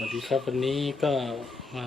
สวัสดีครับวันนี้ก็มา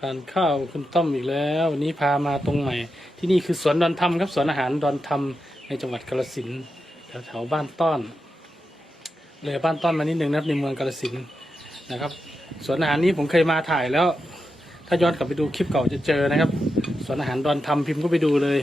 ทานข้าวคุณต้อมอีกแล้ว วันนี้พามาตรงใหม่ ที่นี่คือสวนดอนธรรมครับสวนอาหารดอนธรรมในจังหวัดกาฬสินแถวแถวๆบ้านต้อนเลยบ้านต้อนมานิดนึงนะครับในเมืองกาฬสินนะครับสวนอาหารนี้ผมเคยมาถ่ายแล้ว ถ้าย้อนกลับไปดูคลิปเก่าจะเจอนะครับสวนอาหารดอนธรรมพิมพ์ก็ไปดูเลย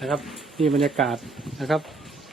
นะครับนี่บรรยากาศนะครับ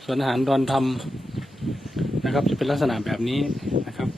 สวนอาหารดอนธรรมนะครับ จะเป็นลักษณะแบบนี้นะครับ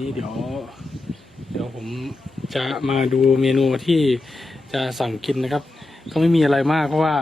นี้เดี๋ยว เดี๋ยวผมจะมาดูเมนูที่จะสั่งกินนะครับ ก็ไม่มีอะไรมากเพราะว่า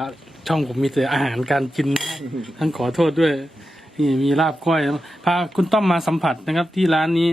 ช่องผมมีแต่อาหารการกินทั้งขอโทษด้วยนี่มีลาบก้อยพาคุณต้อมมาสัมผัสนะครับ ที่ร้านนี้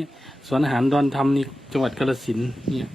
สวนอาหารดอนธรรมนี่จังหวัดกาฬสินธุ์เนี่ย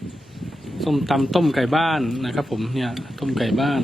ส้มตำต้มไก่บ้านนะครับ ผมเนี่ยต้มไก่บ้าน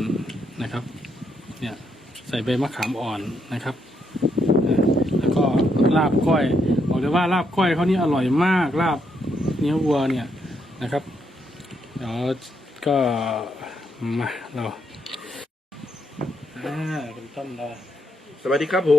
นะครับ เนี่ยใส่ใบมะขามอ่อนนะครับ แล้วก็ ลาบก้อยบอกเลยว่าลาบก้อยเขานี่อร่อยมากลาบเนื้อวัวเนี่ยนะครับเดี๋ยวก็มาเราอ่าคุณต้นเราสวัสดีครับผ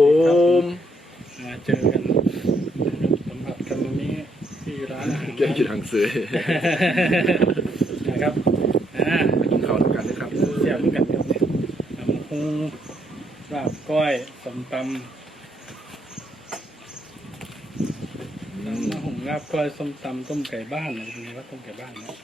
มมาเจอกันสัมผัสกันตรงนี้ที่ร้านอาหารแกงขีดหางเสือนะครับอ่ากินข้าวด้วยกันนะครับเสียบเหมือนกันครับเนี่ยน้ำพุงลาบก้อยสมตำ น้ำหุ่งลาบก็ส้มตำต้มไก่บ้านอะไรพวกนี้ว่าต้มไก่บ้านนะรส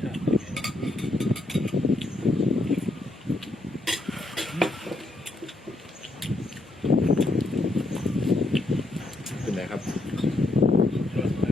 ชาติเป็นไงวะ เป็นไงครับ รสมาก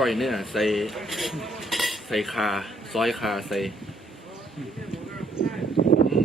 ก้อยเนื้อใส่ใส่คาซอยคาใส่อืม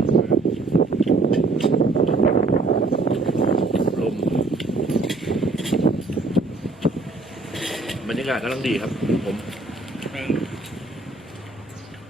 ลมบรรยากาศกำลังดีครับผมเป็น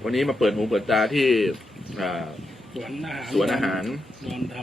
วันนี้มาเปิดหูเปิดตาที่อ่าสวนอาหารสวนอาหารนอนท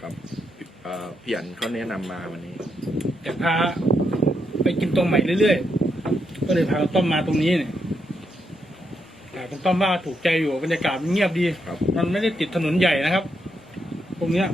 ครับอ่าพี่อันเขาแนะนำมาวันนี้ำแต่พาไปกินตรงใหม่เรื่อยๆ ก็เลยพาคุณต้อมมาตรงนี้เนี่ยแต่คุณต้อมว่าถูกใจอยู่บรรยากาศมันเงียบดี ครับ มันไม่ได้ติดถนนใหญ่นะครับ ตรงเนี้ย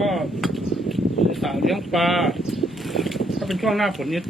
ก็สาวเลี้ยงปลา ถ้าเป็นช่วงหน้าฝนนี้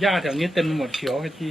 หญ้าแถวนี้เต็มไปหมดเขียวแค่ที่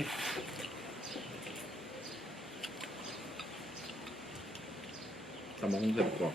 สมองเสร็จกรอบ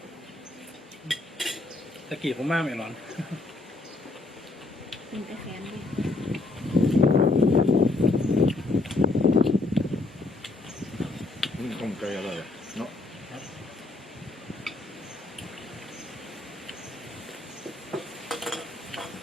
ตะกี้ผมมาไม่ร้อน เป็นกระแสด้วยอืมต้มไก่อร่อยอะเนาะครับ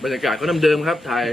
บรรยากาศก็เดิมๆครับ ถ่าย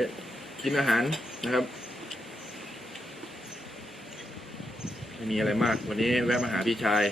กินอาหารนะครับ ไม่มีอะไรมาก วันนี้แวะมาหาพี่ชาย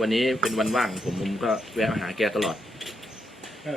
วันนี้เป็นวันว่าง ผมผมก็แวะมาหาแกตลอดเอ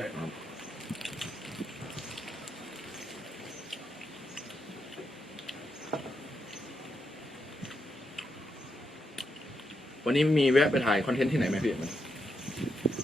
วันนี้มีแวะไปถ่ายคอนเทนต์ที่ไหนไหมพี่มัน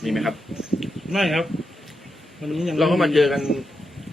มีไหมครับ ไม่ครับ วันนี้ยังเราก็มาเจอกัน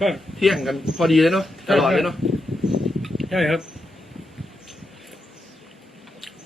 ก็เที่ยงกันพอดีเลยเนาะตลอดเลยเนาะใช่ครับ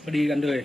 พอดีกันเลย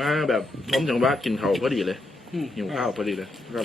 มาแบบพร้อมจังว่ากินข้าวพอดีเลยอืมหิวข้าวพอดีเลยก็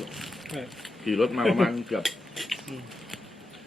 ใช่ขี่รถมาประมาณเกือบอืม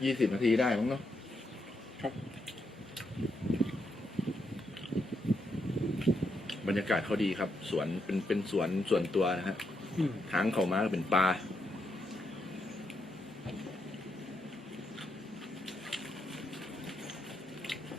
ยี่สิบนาทีได้มั้งเนาะ ครับ บรรยากาศเขาดีครับ สวนเป็นเป็นสวนส่วนตัวนะฮะอืมทางเขามาก็เป็นปลา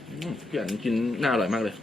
อืมพี่อันกินน่าอร่อยมากเลย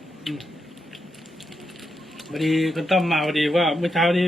พอดีคุณต้อมมาพอดีว่าเมื่อเช้านี้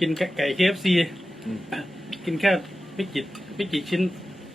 กินไก่เคฟซีอืม กินแค่ไม่กี่ไม่กี่ชิ้น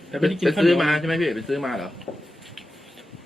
แต่ไปไม่ได้กินไปข้าวเหซื้นีอยวมาใช่ไหมพี่ไปซื้อมาเหรอ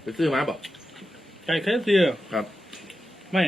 ไปซื้อมาบอกไก่เคฟซีครับ ไม่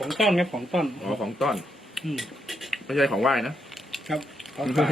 ของต้อนครับของต้อนอ๋อของต้อน อืมไม่ใช่ของไหว้นะครับของฝาก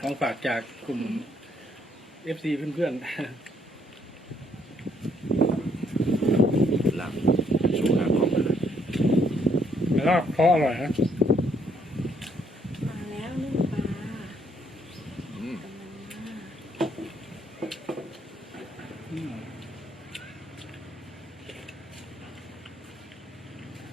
ของฝากจากกลุ่มเอฟซีเพื่อนหลังชูหน้าของเลยๆแต่ลาบเขาอร่อยนะ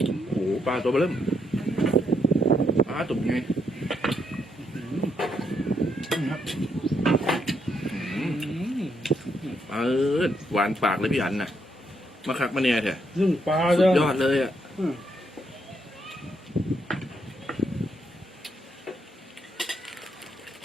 อ ป ลาตัวเบอเริ่มปลาตุ่มไงครับอืมเออหวานปากเลยพี่อันน่ะ มาคักมาเนี่ยแท้นึ่งปลาสุจ้ะดยอดเลยอะอืม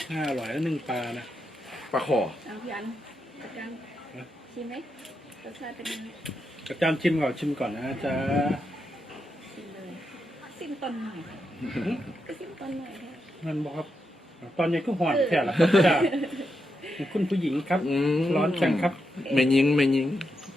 น่าอร่อยแล้วนึ่งปลานะปลาขอเอาพี่อันอาจารย์ฮะชิมไหมรสชาติเป็นยังไงอาจารย์ชิมก่อนชิมก่อนนะจ๊ะชิมเลยซิม ตอนหน่อยก็ซิมตอนหน่อยค่ะมันบอกครับตอนนี้ก็ห่อนแค่ละครับจ้าคุณผู้หญิงครับอืมร้อนจังครับ ไม่ยิงไม่ยิง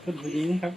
คุณผู้หญิงครับ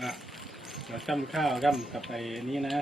อะเราจำข้าวจำกับไอ้นี้นะ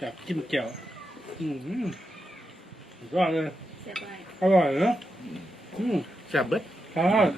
กับจิ้มเจียว อืมสุดยอดเลยเสียบไปอร่อยเนอะอืมแซ่บเบิดครับ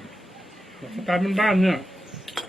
แบบสไตล์บ้านๆเนี่ย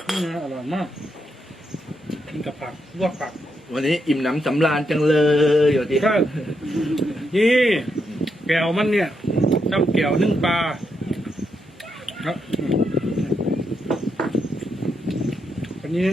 นี่นะอร่อยมากกินกับผักลวกผัก วันนี้อิ่มหน้ำสำราญจังเลยอยู่ที่ใช่นี่แก้วมันเนี่ยจ้ำแก้วนึ่งปลาครับอืมวันนี้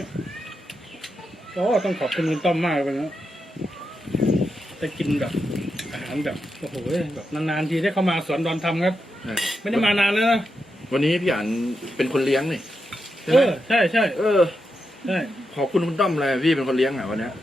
ก็ต้องขอบคุณคุณต้อมมากเลยนะได้กินแบบอาหารแบบโอ้โหแบบนานๆทีได้เข้ามาสวนดอนทำครับ ไม่ได้มานานแล้วนะวันนี้พี่อันเป็นคนเลี้ยงนี่ใช่เอไหมอใช่ใช่ เออ ใช่ขอบคุณคุณต้อมเลยพี่เป็นคนเลี้ยงอะวันเนี้ย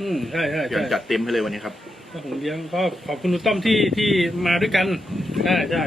อืมใช่ใช่พี่อัใช่นจัดเต็มให้เลยวันนี้ครับ ก็ผมเลี้ยงก็ขอบคุณคุณต้อมที่ที่มาด้วยกัน ใช่ใช่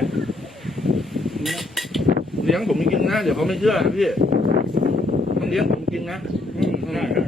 เลี้ยงผมจริงๆนะเดี๋ยวเขาไม่เชื่อนะพี่ต้องเลี้ยงผมจริงนะอืมใช่ใช่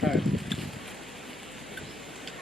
ใช่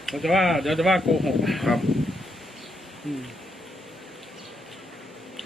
เราจะว่าเดี๋ยวจะว่าโกหกครับ อืม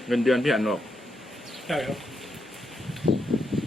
เงินเดือนพี่อันบอก ใช่ครับ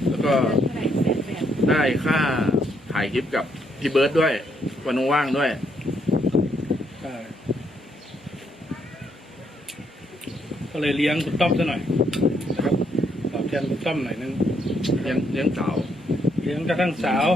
แล้วก็เท่า ไหร่แสนแปดได้ค่าถ่ายคลิปกับพี่เบิร์ดด้วย วันว่างๆด้วย ใช่ก็เลยเลี้ยงคุณต้อมซะหน่อยนะครับตอบแทนคุณต้อมหน่อยนึงเลี้ยงเลี้ยงสาวเลี้ยงกระทั่งสาว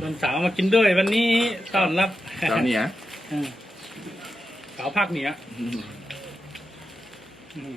ตอนสาวมากินด้วย วันนี้ต้อนรับสาวเหนี่ยอืมสาวภาคเหนืออืม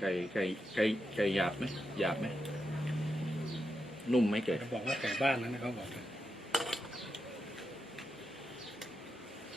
ไก่ไก่ไก่ไก่หยาบไหมหยาบไหมนุ่มไหมไก่เขาบอกว่าไก่บ้านนั้นนะเขาบอก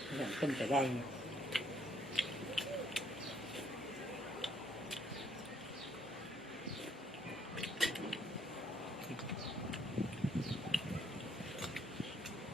เขาบอกต้มไก่บ้าน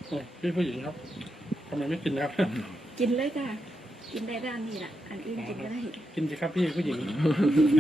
โอ้พี่ผู้หญิงครับทำไมไม่กินครับ กินเลยค่ะ กินได้ด้านนี้แหละอันอื่นกินไม่ได้กินสิครับพี่ผู้หญิง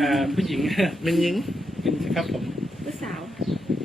อ่าผู้หญิงมันยิงกินสิครับผมผู้สาว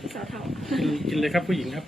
ผู้สาวเท่ากินกินเลยครับผู้หญิงครับ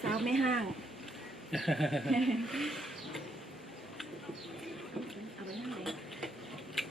สาวไม่ห้างเอาไปไหน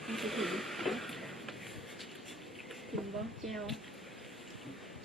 มันจะถึงถึงบ่เจล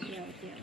เจลเจล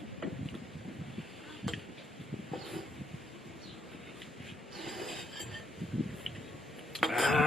อ่า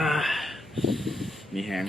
มีแหง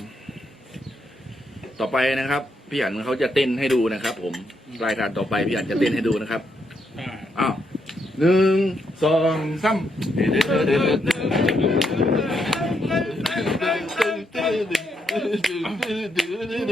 ต่อไปนะครับ พี่อันเขาจะเต้นให้ดูนะครับ ผมรายการต่อไปพี่อันจะเต้นให้ดูนะครับอ่าอ้าวหนึ่งสองสามเด้งเ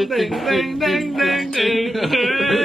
ด้งเด้งเด้งเด้งเด้งเฮ้ย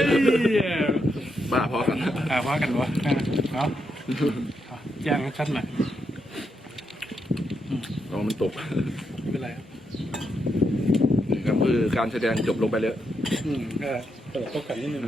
บ้าพอกันอ่าว่ากันวะอ่าเอาเอาแจ้งให้ชัดหน่อยลองมันตกไม่เป็นไรครับนี่ คือการแสดงจบลงไปเลยอืมก็ตลกเข้ากันนิดนึง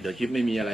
เดี๋ยวคลิปไม่มีอะไร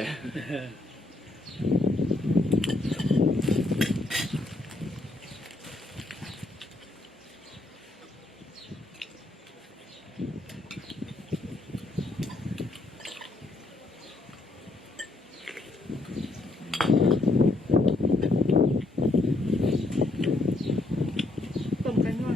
ต้มกันก่อน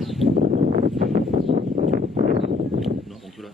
น้องผมชุดละ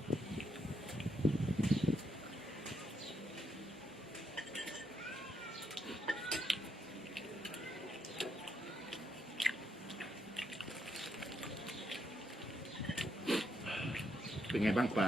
เป็นไงบ้างปลา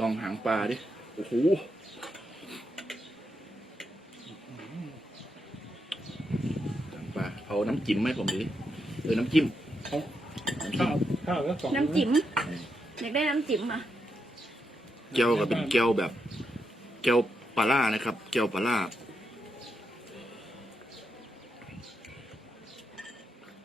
ลองหาง ปลาดิ โอ้โหหางปลา เอาน้ำจิ้มไหมผมดิเออน้ำจิ้มเอาข้าวข้าวก็สองน้ำจิ้มอยากได้น้ำจิ้มอะแก้วก็เป็นแก้วแบบ แก้วปลาร่านะครับ แก้วปลาร่า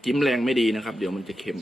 จิ้มแรงไม่ดีนะครับ เดี๋ยวมันจะเค็ม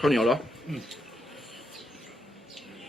ข้าวเหนียวเหรอ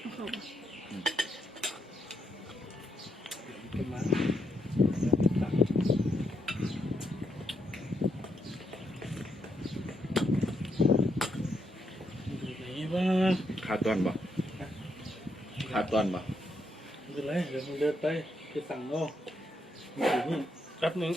เอาเข้าไปขึ้นมาอยู่ไหนบ้าขาดตอนบ่ขาดตอนบ่ไม่เป็นไรเดี๋ยวมึงเดินไปไปสั่งเอาอยู่นี่แป๊บหนึง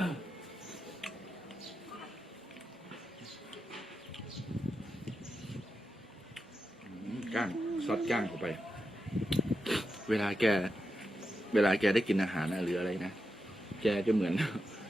อืมก้าง ซอสก้างเข้าไป เวลาแก เวลาแกได้กินอาหารนะหรืออะไรนะ แกจะเหมือน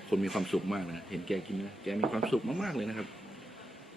คนมีความสุขมากนะ เห็นแกกินนะ แกมีความสุขมากๆเลยนะครับ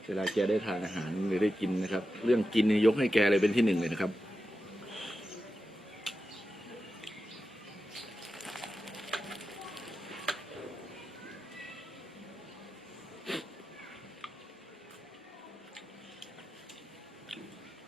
เวลาแกได้ทานอาหารหรือได้กินนะครับ เรื่องกินนยกให้แกเลยเป็นที่หนึ่งเลยนะครับ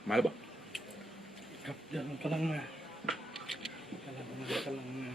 มาแล้วบอก ครับเดี๋ยวมันกำลังมากำลังมากำลังมา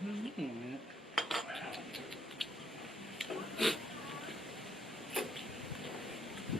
อืม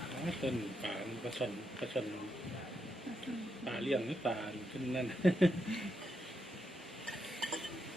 อ๋อ ต้นป่ามันปลาช่อนปลาช่อนป่าเลี้ยงหรือป่าขึ้นนั่น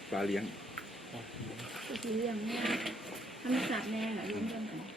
ปลาเลี้ยงก็คือเรื่องแม่ธรรมศาสตร์แน่เหรอเรื่องเรื่องกันน้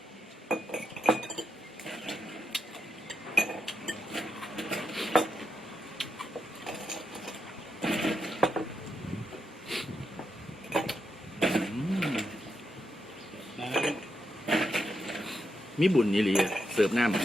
มีบุญนี่หลีอะ เสิร์ฟหน้ามัน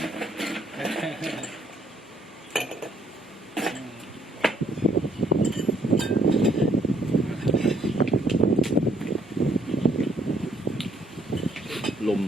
ลม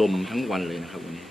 ลมทั้งวันเลยนะครับวันนี้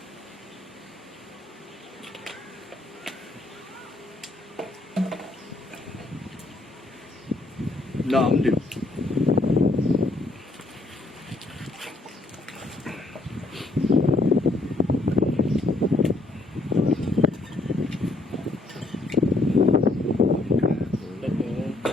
น้ำดื่ม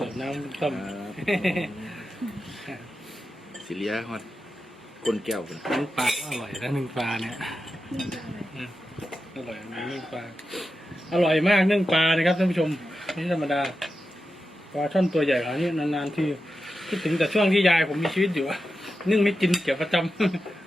ำแล้วก็เสิร์ฟ น้ำต้มสิเลียฮอดก้นแก้วพุ่นนึ่งปลาก็อร่อยนะนึ่งปลาเนี่ยเรื่องอะไรอร่อยนึ่งปลาอร่อยมากนึ่งปลานะครับท่านผู้ชมไม่ธรรมดาปลาช่อนตัวใหญ่ขนาดนี้นานๆที่คิดถึงแต่ช่วงที่ยายผมมีชีวิตอยู่อะนึ่งไม่กินเกี่ยวประจ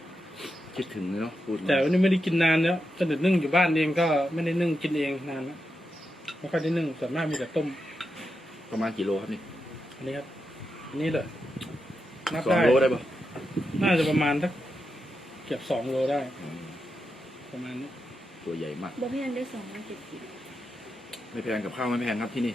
ำ คิดถึงเลยเนาะพูดมาแต่วันนี้ไม่ได้กินนานแล้วจนเด็ดนึ่งอยู่บ้านเองก็ไม่ได้นึ่งกินเองนานแล้วไม่ค่อยได้นึ่งส่วนมากมีแต่ต้มประมาณกี่โลครับนี่อั นนี้ครับอันนี้เลยนับสองได้ โลได้ปะน่าจะประมาณสักเกือบสองโลได้ ประมาณนี้ตัวใหญ่มาก บ่แพงได้สองร้อยเจ็ดสิบไม่แพงกับข้าวไม่แพงครับที่นี่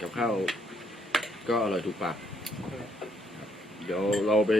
กับข้าวก็อร่อยถูกปาก เดี๋ยวเราไป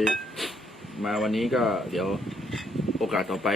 มาวันนี้ก็ เดี๋ยวโอกาสต่อไป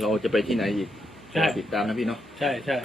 เราจะไปที่ไหนอีกใช่ติดตามนะพี่เนาะ ใช่ใช่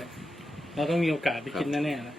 เราต้องมีโอกาสไปกินแน่ๆแล้วครับเพื่อ